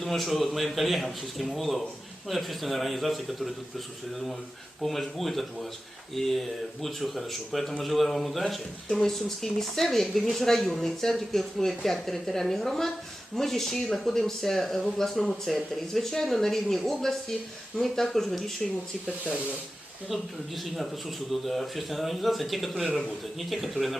Думаю, что вот моим коллегам, сельским головам, ну и общественной организации, которые тут присутствуют, я думаю, помощь будет от вас и будет все хорошо. Поэтому желаю вам удачи. Ми Сумський місцевий, якби міжрайонний центр, який обслуговує 5 територіальних громад. Ми ж ще знаходимося в обласному центрі. І, звичайно, на рівні області ми також вирішуємо ці питання. Ну, тут действительно присутствуют да, общественные организации, те, которые работают, не те, которые на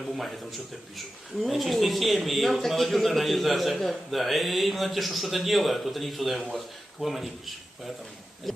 бумаге там что-то пишут. Ну, а чистые семьи, и нам вот таких молодежная не потребно, организация. да. Да, и именно те, что что-то делают, вот они сюда у вас, к вам они пришли. Поэтому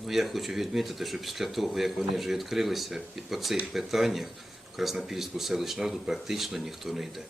Ну, я хочу відмітити, що після того, як вони вже відкрилися, і по цих питаннях в Краснопільську селищну раду практично ніхто не йде.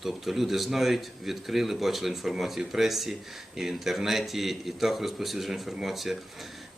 Тобто люди знають, відкрили, бачили інформацію в пресі і в інтернеті, і так розповсюджена інформація.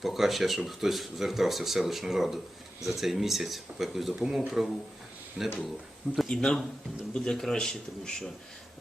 Поки ще, щоб хтось звертався в селищну раду за цей місяць по якусь допомогу праву, не було. І нам буде краще, тому що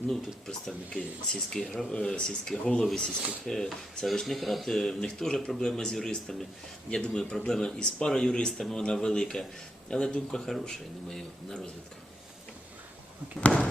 ну, тут представники сільських, е, сільських голови, сільських е, селищних рад, е, в них теж проблема з юристами. Я думаю, проблема із параюристами вона велика. Але думка хороша, я думаю, на розвитку.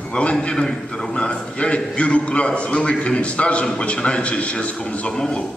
Валентина Вікторовна, я як бюрократ з великим стажем, починаючи ще з комсомолу,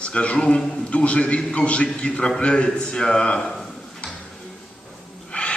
скажу, дуже рідко в житті трапляється,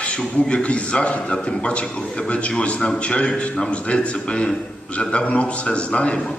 що був якийсь захід, а тим паче, коли тебе чогось навчають, нам здається, ми вже давно все знаємо.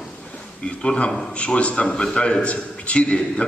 І хто нам щось там питається, втіряє, я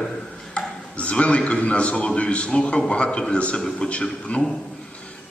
з великою насолодою слухав, багато для себе почерпнув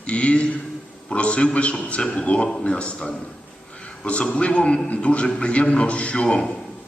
і просив би, щоб це було не останнє. Особливо дуже приємно, що,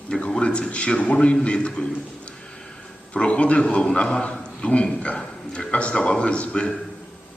як говориться, червоною ниткою проходить головна думка, яка, здавалось би,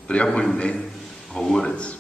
прямо й не говориться.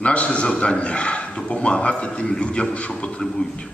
Наше завдання допомагати тим людям, що потребують.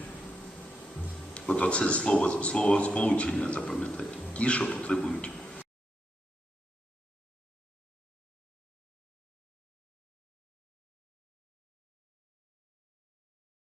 От оце слово, слово сполучення запам'ятайте. Ті, що потребують.